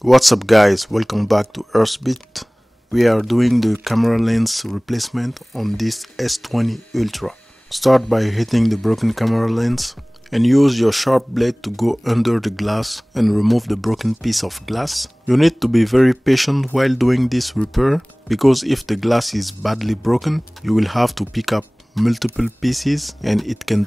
What's up guys, welcome back to Ersbit. We are doing the camera lens replacement on this S20 Ultra. Start by hitting the broken camera lens and use your sharp blade to go under the glass and remove the broken piece of glass. You need to be very patient while doing this repair because if the glass is badly broken, you will have to pick up multiple pieces and it can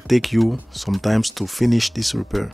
take you sometimes to finish this repair.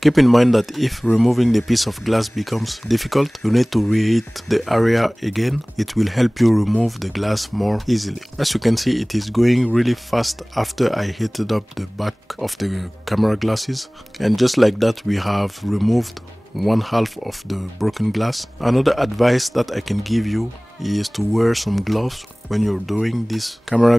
Keep in mind that if removing the piece of glass becomes difficult, you need to reheat the area again. It will help you remove the glass more easily. As you can see, it is going really fast after I heated up the back of the camera glasses. And just like that, we have removed one half of the broken glass. Another advice that I can give you is to wear some gloves when you're doing this camera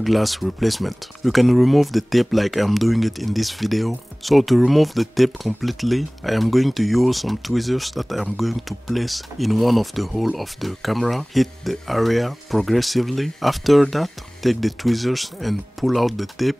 glass replacement. You can remove the tape like I'm doing it in this video. So to remove the tape completely, I am going to use some tweezers that I am going to place in one of the hole of the camera, hit the area progressively. After that, take the tweezers and pull out the tape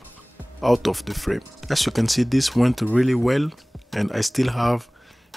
out of the frame. As you can see, this went really well and I still have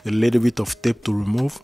a little bit of tape to remove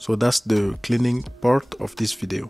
so that's the cleaning part of this video.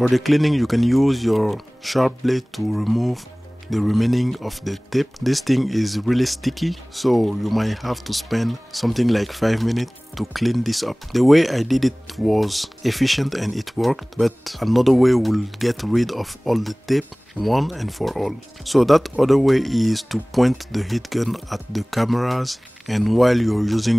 For the cleaning you can use your sharp blade to remove the remaining of the tape. This thing is really sticky so you might have to spend something like 5 minutes to clean this up. The way I did it was efficient and it worked but another way will get rid of all the tape one and for all. So that other way is to point the heat gun at the cameras and while you're using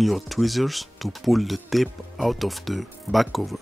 your tweezers to pull the tape out of the back cover.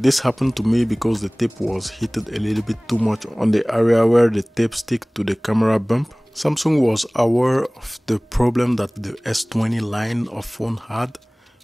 This happened to me because the tape was heated a little bit too much on the area where the tape stick to the camera bump. Samsung was aware of the problem that the S20 line of phone had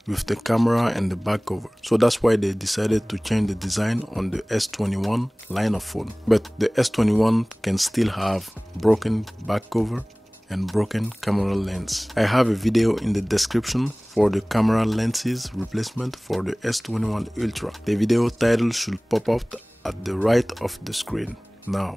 with the camera and the back cover. So that's why they decided to change the design on the S21 line of phone. But the S21 can still have broken back cover and broken camera lens. I have a video in the description for the camera lenses replacement for the S21 Ultra. The video title should pop up at the right of the screen now.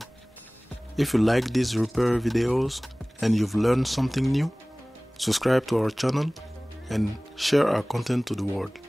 If you like these repair videos and you've learned something new, subscribe to our channel and share our content to the world.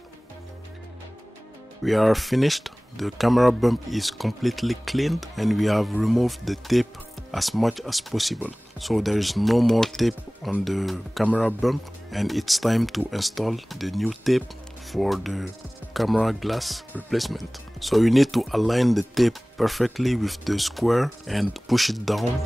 We are finished. The camera bump is completely cleaned and we have removed the tape as much as possible. So there is no more tape on the camera bump and it's time to install the new tape for the camera glass replacement. So you need to align the tape perfectly with the square and push it down.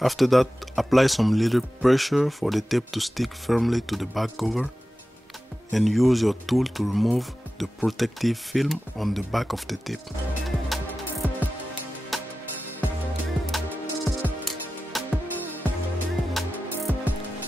After that, apply some little pressure for the tape to stick firmly to the back cover and use your tool to remove the protective film on the back of the tape.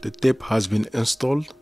The tape has been installed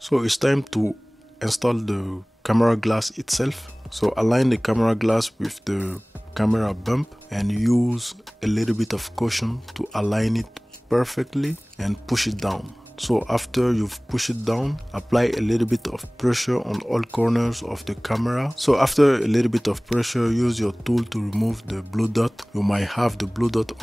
so it's time to install the camera glass itself. So align the camera glass with the camera bump and use a little bit of caution to align it perfectly and push it down. So after you've pushed it down, apply a little bit of pressure on all corners of the camera. So after a little bit of pressure, use your tool to remove the blue dot. You might have the blue dot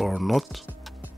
or not,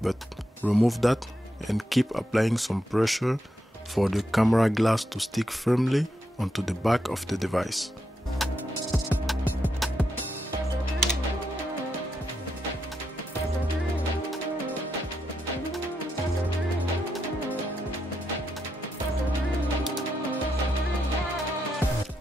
but remove that and keep applying some pressure for the camera glass to stick firmly onto the back of the device.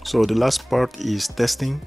So the last part is testing.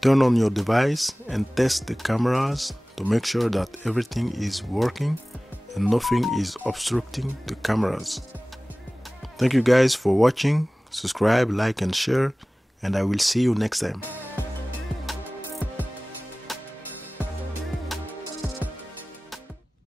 Turn on your device and test the cameras to make sure that everything is working and nothing is obstructing the cameras. Thank you guys for watching. Subscribe, like and share and I will see you next time.